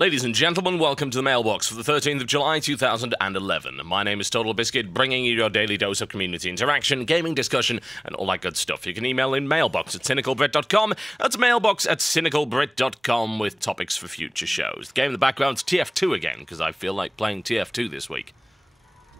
Ladies and gentlemen, welcome to the mailbox for the 13th of July 2011. My name is Total Biscuit, bringing you your daily dose of community interaction, gaming discussion, and all that good stuff. You can email in mailbox at cynicalbrit.com. That's mailbox at cynicalbrit.com with topics for future shows. The game in the background's TF2 again, because I feel like playing TF2 this week.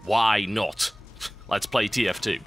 Why not? Let's play TF2.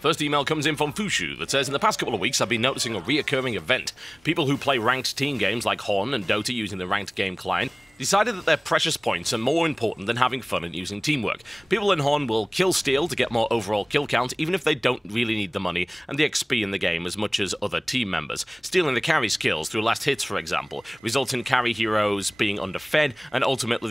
First email comes in from Fushu that says, In the past couple of weeks, I've been noticing a reoccurring event. People who play ranked team games like Hon and Dota using the ranked game client decided that their precious points are more important than having fun and using teamwork. People in Hon will kill steal to get more overall kill count, even if they don't really need the money and the XP in the game as much as other team members. Stealing the carry skills through last hits, for example, results in carry heroes being underfed and ultimately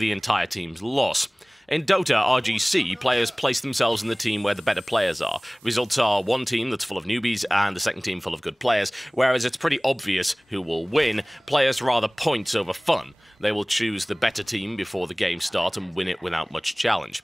the entire team's loss. In Dota RGC, players place themselves in the team where the better players are. Results are one team that's full of newbies and the second team full of good players, whereas it's pretty obvious who will win. Players rather points over fun. They will choose the better team before the game starts and win it without much challenge.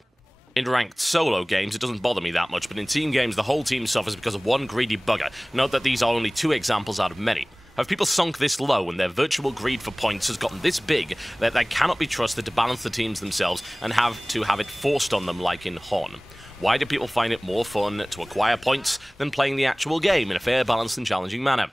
In ranked solo games, it doesn't bother me that much, but in team games, the whole team suffers because of one greedy bugger. Note that these are only two examples out of many. Have people sunk this low and their virtual greed for points has gotten this big that they cannot be trusted to balance the teams themselves and have to have it forced on them like in Hon? Why do people find it more fun to acquire points than playing the actual game in a fair, balanced, and challenging manner?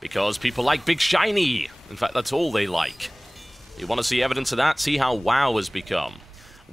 Because people like Big Shiny. In fact, that's all they like. You want to see evidence of that? See how WoW has become.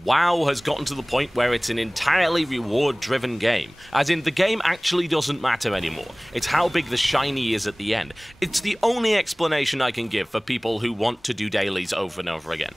WoW has gotten to the point where it's an entirely reward-driven game. As in, the game actually doesn't matter anymore. It's how big the shiny is at the end. It's the only explanation I can give for people who want to do dailies over and over again.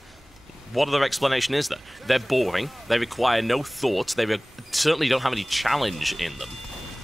What other explanation is there? They're boring, they require no thought, they certainly don't have any challenge in them.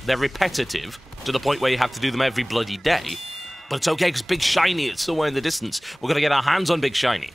They're repetitive, to the point where you have to do them every bloody day. But it's okay, because Big Shiny is somewhere in the distance. We're going to get our hands on Big Shiny.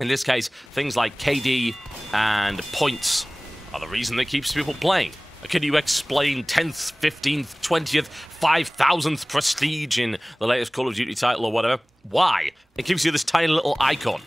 In this case, things like KD and points are the reason that keeps people playing. Can you explain 10th, 15th, 20th, 5000th prestige in the latest Call of Duty title or whatever? Why? It gives you this tiny little icon.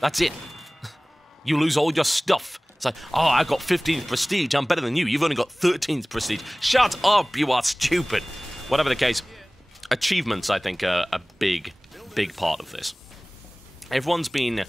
That's it. You lose all your stuff. It's like, oh, I've got 15th prestige. I'm better than you. You've only got 13th prestige. Shut up, you are stupid. Whatever the case, achievements, I think, are a big, big part of this. Everyone's been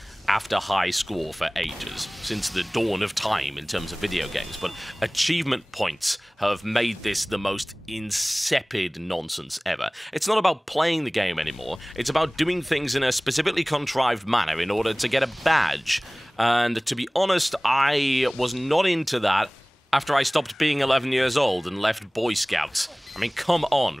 after high score for ages, since the dawn of time in terms of video games, but achievement points have made this the most insipid nonsense ever. It's not about playing the game anymore, it's about doing things in a specifically contrived manner in order to get a badge. And to be honest, I was not into that after I stopped being 11 years old and left Boy Scouts. I mean, come on,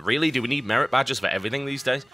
really? Do we need merit badges for everything these days?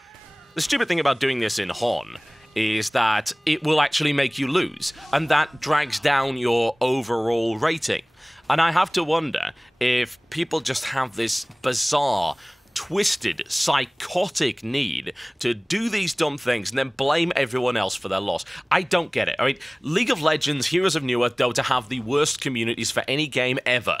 The stupid thing about doing this in Hon is that it will actually make you lose, and that drags down your overall rating. And I have to wonder if people just have this bizarre, twisted, psychotic need to do these dumb things and then blame everyone else for their loss. I don't get it. I mean, League of Legends, Heroes of New Newerth, Dota have the worst communities for any game ever.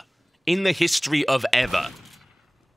In the history of ever.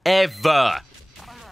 Ever.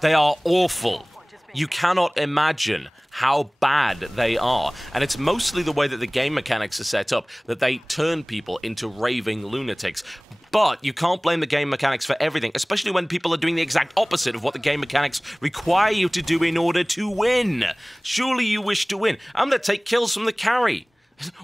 They are awful. You cannot imagine how bad they are. And it's mostly the way that the game mechanics are set up that they turn people into raving lunatics. But you can't blame the game mechanics for everything, especially when people are doing the exact opposite of what the game mechanics require you to do in order to win. Surely you wish to win. I'm going to take kills from the carry.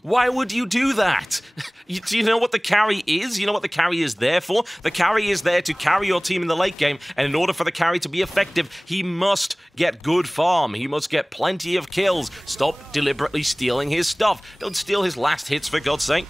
Why would you do that? You, do you know what the carry is? You know what the carry is there for? The carry is there to carry your team in the late game, and in order for the carry to be effective, he must get good farm. He must get plenty of kills. Stop deliberately stealing his stuff. Don't steal his last hits, for God's sake.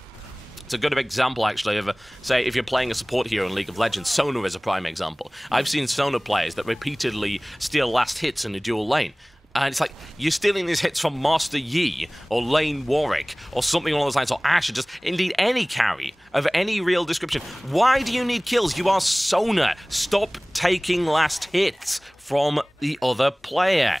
It's a good example, actually, of, a, say, if you're playing a support hero in League of Legends. Sona is a prime example. I've seen Sona players that repeatedly steal last hits in a dual lane. And it's like, you're stealing these hits from Master Yi, or Lane Warwick, or something along those lines, or Ashe, or just indeed any carry of any real description. Why do you need kills? You are Sona. Stop taking last hits from the other player.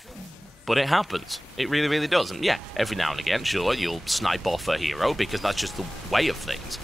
But it happens. It really, really does. And yeah, every now and again, sure, you'll snipe off a hero, because that's just the way of things.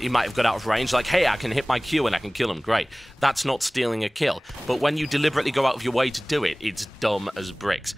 He might have got out of range, like, hey, I can hit my Q and I can kill him. Great. That's not stealing a kill. But when you deliberately go out of your way to do it, it's dumb as bricks.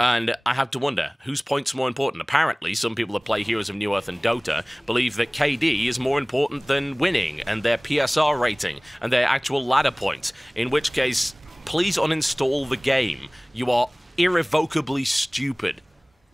And I have to wonder, whose point's more important? Apparently, some people that play Heroes of Newerth and Dota believe that KD is more important than winning, and their PSR rating, and their actual ladder points. In which case, please uninstall the game. You are irrevocably stupid.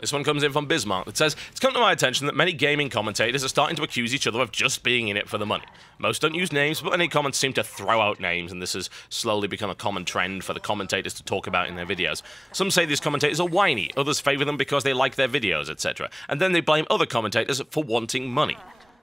This one comes in from Bismarck. It says, It's come to my attention that many gaming commentators are starting to accuse each other of just being in it for the money. Most don't use names, but any comments seem to throw out names, and this has slowly become a common trend for the commentators to talk about in their videos. Some say these commentators are whiny, others favour them because they like their videos, etc. And then they blame other commentators for wanting money.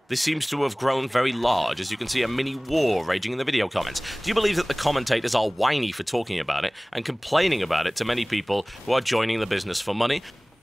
This seems to have grown very large, as you can see a mini war raging in the video comments. Do you believe that the commentators are whiny for talking about it and complaining about it to many people who are joining the business for money?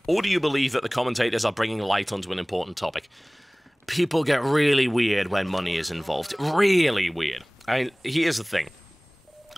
Or do you believe that the commentators are bringing light onto an important topic? People get really weird when money is involved. Really weird. I mean, here's the thing.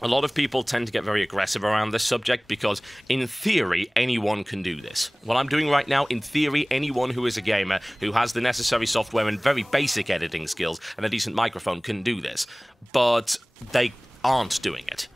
A lot of people tend to get very aggressive around this subject because, in theory, anyone can do this. What I'm doing right now, in theory, anyone who is a gamer, who has the necessary software and very basic editing skills and a decent microphone can do this. But they aren't doing it.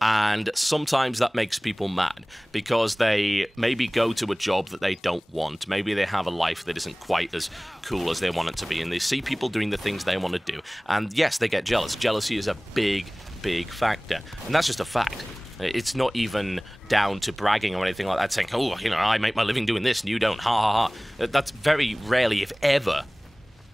And sometimes that makes people mad because they maybe go to a job that they don't want. Maybe they have a life that isn't quite as cool as they want it to be. And they see people doing the things they want to do. And yes, they get jealous. Jealousy is a big, big factor. And that's just a fact. It's not even down to bragging or anything like that, saying, oh, you know, I make my living doing this and you don't. Ha ha ha. That's very rarely, if ever,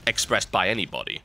expressed by anybody.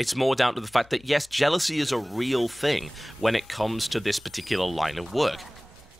It's more down to the fact that, yes, jealousy is a real thing when it comes to this particular line of work.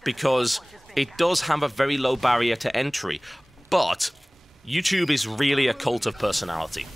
Because it does have a very low barrier to entry. But YouTube is really a cult of personality.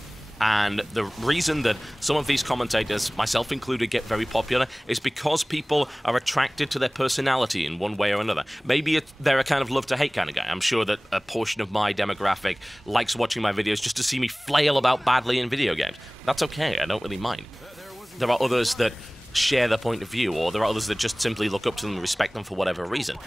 And the reason that some of these commentators, myself included, get very popular is because people are attracted to their personality in one way or another. Maybe it, they're a kind of love to hate kind of guy. I'm sure that a portion of my demographic likes watching my videos just to see me flail about badly in video games. That's okay, I don't really mind. There are others that share their point of view, or there are others that just simply look up to them and respect them for whatever reason.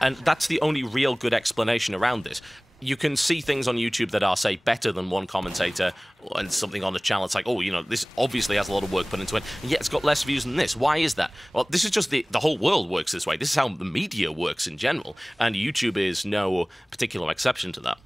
And that's the only real good explanation around this you can see things on YouTube that are, say, better than one commentator and something on the channel. It's like, oh, you know, this obviously has a lot of work put into it, and yet it's got less views than this. Why is that? Well, this is just the, the whole world works this way. This is how the media works in general, and YouTube is no particular exception to that.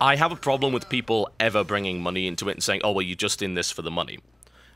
I have a problem with people ever bringing money into it and saying, oh, well, you're just in this for the money.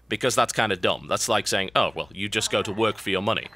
Because that's kind of dumb. That's like saying, oh, well, you just go to work for your money.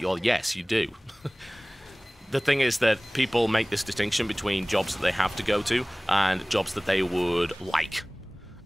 Well, yes, you do. the thing is that people make this distinction between jobs that they have to go to and jobs that they would like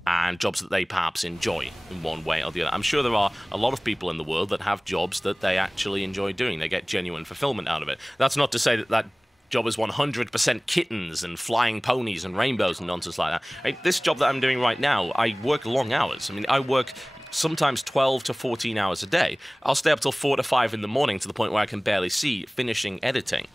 and jobs that they perhaps enjoy in one way or the other. I'm sure there are a lot of people in the world that have jobs that they actually enjoy doing. They get genuine fulfillment out of it. That's not to say that that job is 100% kittens and flying ponies and rainbows and nonsense like that. this job that I'm doing right now, I work long hours. I mean, I work sometimes 12 to 14 hours a day. I'll stay up till 4 to 5 in the morning to the point where I can barely see finishing editing.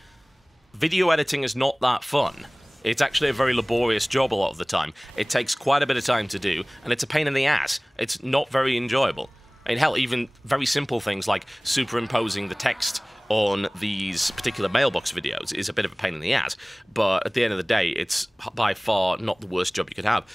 Video editing is not that fun. It's actually a very laborious job a lot of the time. It takes quite a bit of time to do, and it's a pain in the ass. It's not very enjoyable. And hell, even very simple things like superimposing the text on these particular mailbox videos is a bit of a pain in the ass. But at the end of the day, it's by far not the worst job you could have.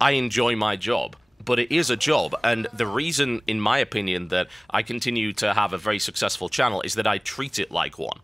I enjoy my job but it is a job. And the reason, in my opinion, that I continue to have a very successful channel is that I treat it like one.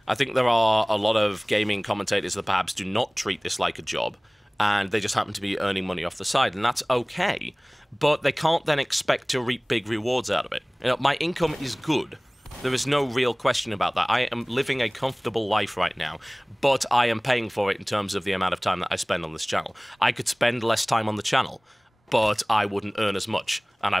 I think there are a lot of gaming commentators that perhaps do not treat this like a job, and they just happen to be earning money off the side, and that's okay. But they can't then expect to reap big rewards out of it. You know, my income is good. There is no real question about that. I am living a comfortable life right now, but I am paying for it in terms of the amount of time that I spend on this channel. I could spend less time on the channel, but I wouldn't earn as much, and I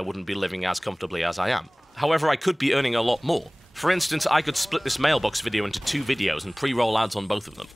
wouldn't be living as comfortably as I am. However, I could be earning a lot more. For instance, I could split this mailbox video into two videos and pre-roll ads on both of them.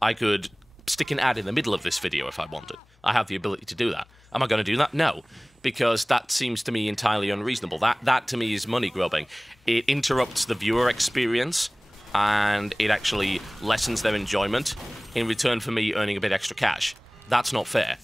I could stick an ad in the middle of this video if I wanted. I have the ability to do that. Am I going to do that? No, because that seems to me entirely unreasonable. That, that to me is money grubbing. It interrupts the viewer experience, and it actually lessens their enjoyment in return for me earning a bit extra cash. That's not fair.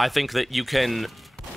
I think that you can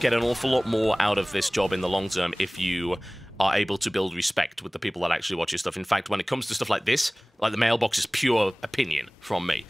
get an awful lot more out of this job in the long term if you are able to build respect with the people that actually watch your stuff. In fact, when it comes to stuff like this, like the mailbox is pure opinion from me.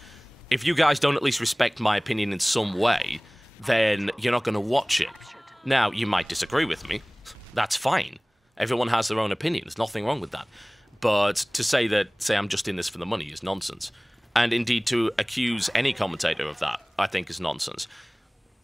If you guys don't at least respect my opinion in some way, then you're not going to watch it. Now, you might disagree with me. That's fine. Everyone has their own opinion. There's nothing wrong with that. But to say that, say, I'm just in this for the money is nonsense. And indeed, to accuse any commentator of that, I think is nonsense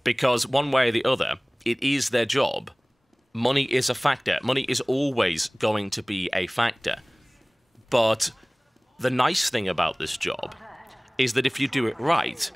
because one way or the other, it is their job. Money is a factor. Money is always going to be a factor. But the nice thing about this job is that if you do it right,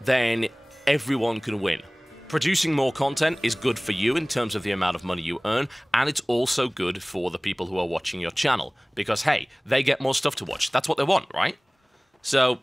then everyone can win. Producing more content is good for you in terms of the amount of money you earn, and it's also good for the people who are watching your channel because, hey, they get more stuff to watch. That's what they want, right? So,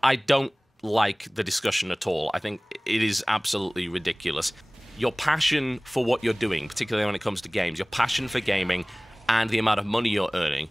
I don't like the discussion at all. I think it is absolutely ridiculous. Your passion for what you're doing, particularly when it comes to games, your passion for gaming and the amount of money you're earning,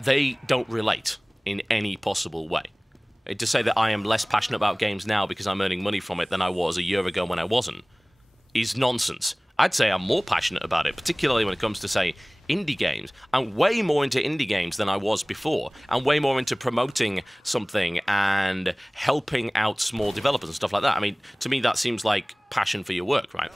they don't relate in any possible way. To say that I am less passionate about games now because I'm earning money from it than I was a year ago when I wasn't is nonsense. I'd say I'm more passionate about it, particularly when it comes to, say, indie games. I'm way more into indie games than I was before. I'm way more into promoting something and helping out small developers and stuff like that. I mean, to me, that seems like passion for your work, right?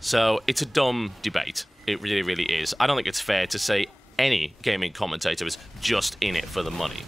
So it's a dumb debate. It really, really is. I don't think it's fair to say any gaming commentator is just in it for the money.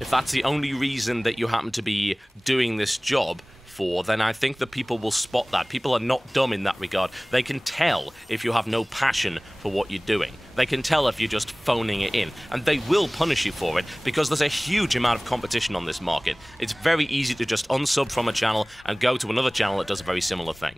If that's the only reason that you happen to be doing this job, for, then I think that people will spot that. People are not dumb in that regard. They can tell if you have no passion for what you're doing. They can tell if you're just phoning it in, and they will punish you for it because there's a huge amount of competition on this market. It's very easy to just unsub from a channel and go to another channel that does a very similar thing.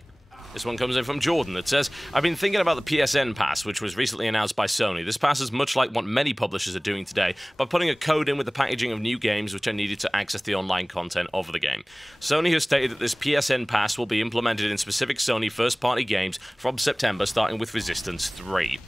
This one comes in from Jordan that says, I've been thinking about the PSN pass, which was recently announced by Sony. This pass is much like what many publishers are doing today by putting a code in with the packaging of new games which are needed to access the online content of the game. Sony has stated that this PSN pass will be implemented in specific Sony first party games from September, starting with Resistance 3.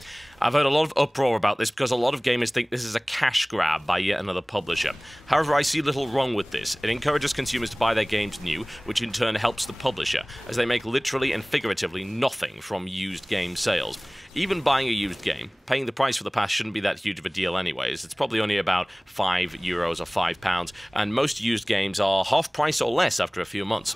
I've heard a lot of uproar about this because a lot of gamers think this is a cash grab by yet another publisher. However, I see little wrong with this. It encourages consumers to buy their games new, which in turn helps the publisher, as they make literally and figuratively nothing from used game sales. Even buying a used game, paying the price for the pass shouldn't be that huge of a deal anyways. It's probably only about 5 euros or 5 pounds, and most used games are half price or less after a few months.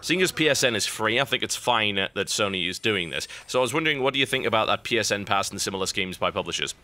Seeing as PSN is free, I think it's fine that Sony is doing this. So I was wondering, what do you think about that PSN pass and similar schemes by publishers?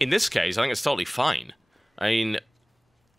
In this case, I think it's totally fine. I mean,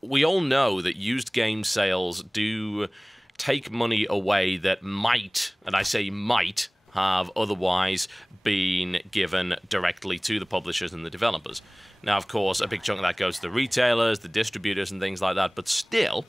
we all know that used game sales do take money away that might, and I say might, have otherwise been given directly to the publishers and the developers. Now, of course, a big chunk of that goes to the retailers, the distributors, and things like that, but still,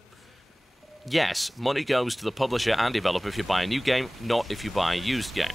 yes, money goes to the publisher and developer if you buy a new game, not if you buy a used game.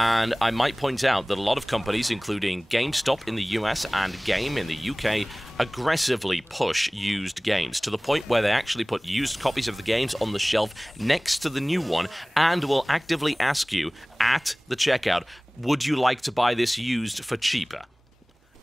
And I might point out that a lot of companies, including GameStop in the US and Game in the UK, aggressively push used games to the point where they actually put used copies of the games on the shelf next to the new one and will actively ask you at the checkout, would you like to buy this used for cheaper?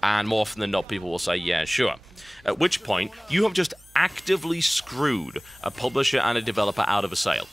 And more often than not, people will say, yeah, sure. At which point, you have just actively screwed a publisher and a developer out of a sale.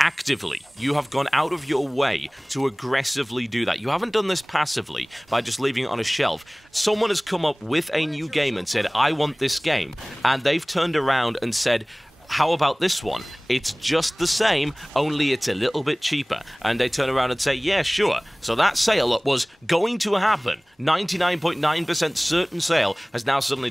Actively. You have gone out of your way to aggressively do that. You haven't done this passively by just leaving it on a shelf. Someone has come up with a new game and said, I want this game. And they've turned around and said, how about this one? It's just the same, only it's a little bit cheaper. And they turn around and say, yeah, sure. So that sale that was going to happen, 99.9% certain sale, has now suddenly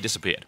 disappeared.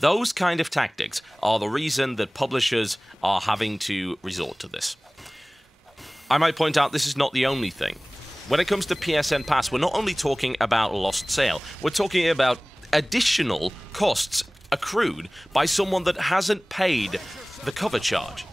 Those kind of tactics are the reason that publishers are having to resort to this. I might point out this is not the only thing. When it comes to PSN Pass, we're not only talking about lost sale, we're talking about additional costs accrued by someone that hasn't paid the cover charge.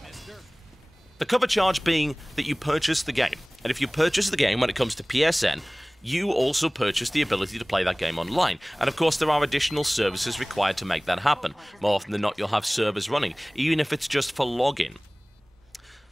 The cover charge being that you purchase the game. And if you purchase the game when it comes to PSN, you also purchase the ability to play that game online. And of course, there are additional services required to make that happen. More often than not, you'll have servers running, even if it's just for login.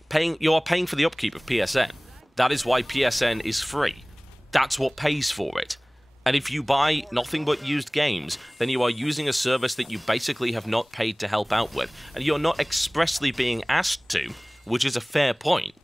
Paying, you are paying for the upkeep of PSN. That is why PSN is free. That's what pays for it. And if you buy nothing but used games, then you are using a service that you basically have not paid to help out with. And you're not expressly being asked to, which is a fair point.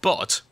But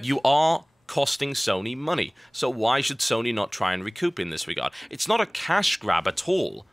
you are costing Sony money. So why should Sony not try and recoup in this regard? It's not a cash grab at all.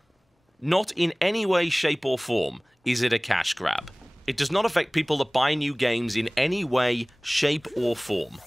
Not in any way, shape, or form is it a cash grab. It does not affect people that buy new games in any way, shape, or form.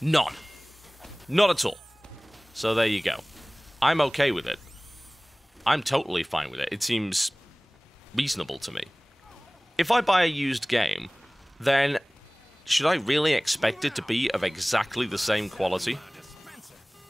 None. Not at all. So there you go. I'm okay with it. I'm totally fine with it. It seems reasonable to me. If I buy a used game, then should I really expect it to be of exactly the same quality?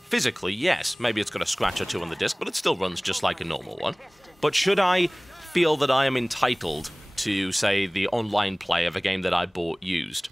Physically, yes. Maybe it's got a scratch or two on the disc, but it still runs just like a normal one. But should I feel that I am entitled to, say, the online play of a game that I bought used?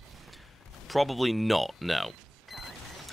Probably not, no.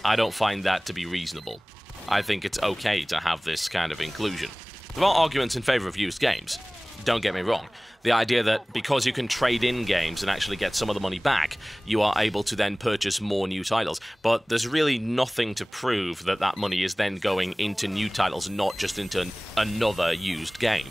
I don't find that to be reasonable. I think it's okay to have this kind of inclusion. There are arguments in favor of used games. Don't get me wrong. The idea that because you can trade in games and actually get some of the money back, you are able to then purchase more new titles. But there's really nothing to prove that that money is then going into new titles, not just into another used game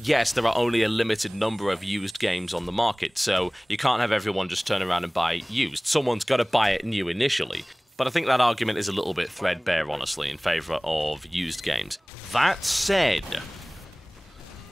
yes, there are only a limited number of used games on the market, so you can't have everyone just turn around and buy used. Someone's got to buy it new initially. But I think that argument is a little bit threadbare, honestly, in favour of used games. That said,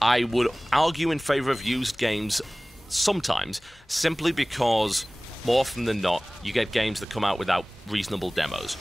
I would argue in favour of used games sometimes, simply because more often than not, you get games that come out without reasonable demos.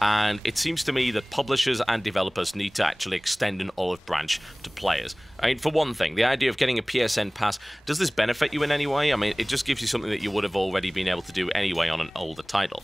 And it seems to me that publishers and developers need to actually extend an olive branch to players. I mean, for one thing, the idea of getting a PSN pass, does this benefit you in any way? I mean, it just gives you something that you would have already been able to do anyway on an older title.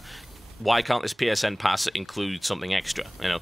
Why can't this PSN pass include something extra? You know,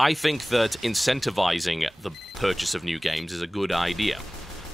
I think that incentivizing the purchase of new games is a good idea.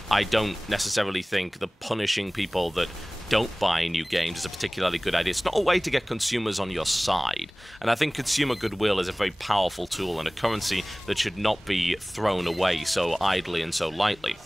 I don't necessarily think the punishing people that don't buy new games is a particularly good idea. It's not a way to get consumers on your side. And I think consumer goodwill is a very powerful tool and a currency that should not be thrown away so idly and so lightly.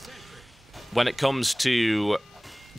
When it comes to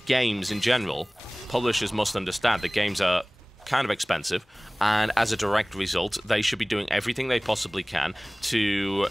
games in general, publishers must understand that games are kind of expensive, and as a direct result, they should be doing everything they possibly can to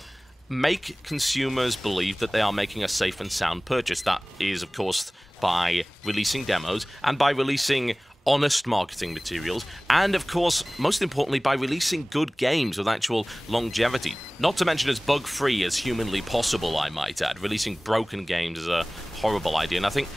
make consumers believe that they are making a safe and sound purchase. That is, of course, by releasing demos and by releasing honest marketing materials, and of course, most importantly, by releasing good games with actual longevity. Not to mention as bug free as humanly possible, I might add. Releasing broken games is a horrible idea, and I think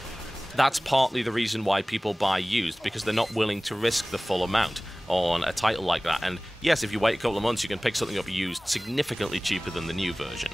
that's partly the reason why people buy used, because they're not willing to risk the full amount on a title like that. And yes, if you wait a couple of months, you can pick something up used significantly cheaper than the new version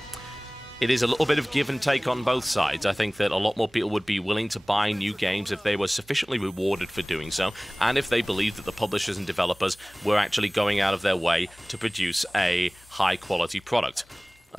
it is a little bit of give and take on both sides. I think that a lot more people would be willing to buy new games if they were sufficiently rewarded for doing so, and if they believed that the publishers and developers were actually going out of their way to produce a high quality product.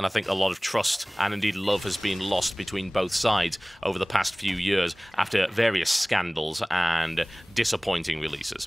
And I think a lot of trust and indeed love has been lost between both sides over the past few years after various scandals and disappointing releases.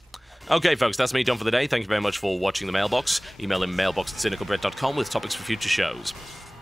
Okay, folks, that's me done for the day. Thank you very much for watching the mailbox. Email in mailbox at cynicalbrit.com with topics for future shows.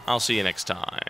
I'll see you next time.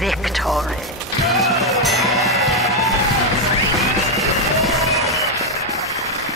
Victory.